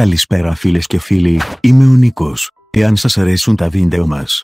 Καλησπέρα φίλες και φίλοι, είμαι ο Νίκος. Εάν σας αρέσουν τα βίντεο μας,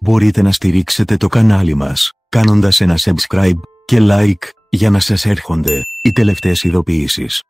μπορείτε να στηρίξετε το κανάλι μας, κάνοντας ένα subscribe και like, για να σας έρχονται οι τελευταίες ειδοποιήσεις.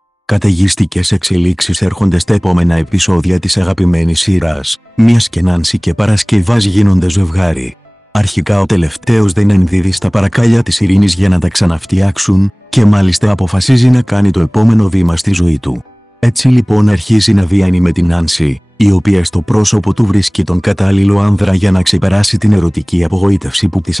Καταιγιστικές εξελίξεις έρχονται στα επόμενα επεισόδια της αγαπημένης σειράς, μιας και Νάνση και Παρασκευάς γίνονται ζευγάρι. Αρχικά ο τελευταίος δεν ενδίδει στα παρακάλια της ειρήνης για να τα ξαναφτιάξουν, και μάλιστα αποφασίζει να κάνει το επόμενο βήμα στη ζωή του. Έτσι λοιπόν αρχίζει να βιάνει με την Άνση, η οποία στο πρόσωπο του βρίσκει τον κατάλληλο άνδρα για να ξεπεράσει την ερωτική απογοήτευση που της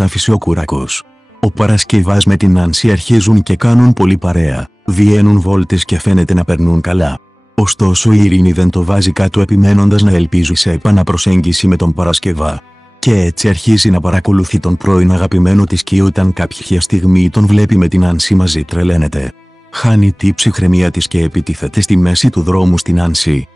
άφησε ο κουρακός. Ο Παρασκευάς με την Άνση αρχίζουν και κάνουν πολύ παρέα, βγαίνουν βόλτες και φαίνεται να περνούν καλά. Ωστόσο η Ειρήνη δεν το βάζει κάτω επιμένοντας να ελπίζει σε επαναπροσέγγιση με τον Παρασκευά και έτσι αρχίζει να παρακολουθεί τον πρώην αγαπημένο της και όταν κάποια στιγμή τον βλέπει με την Άνση μαζί τρελαίνεται. Χάνει τη ψυχραιμία της και επιτίθεται στη μέση του δρόμου στην Άνση,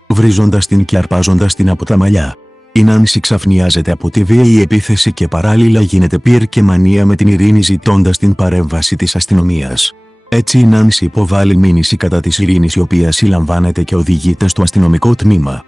βρίζοντας την και αρπάζοντας την από τα μαλλιά. Η Νάνση ξαφνιάζεται από τη βίαιη επίθεση και παράλληλα γίνεται πυρ και μανία με την ειρήνη ζητώντας την παρέμβαση της αστυνομίας. Έτσι η Νάνση υποβάλλει μήνυση κατά της ειρήνης η οποία συλλαμβάνεται και οδηγείται στο αστυνομικό τμήμα.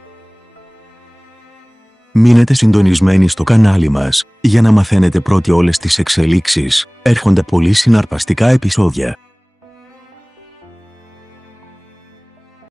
Μείνετε συντονισμένοι στο κανάλι μας, για να μαθαίνετε πρώτοι όλες τις εξελίξεις, έρχονται πολύ συναρπαστικά επεισόδια.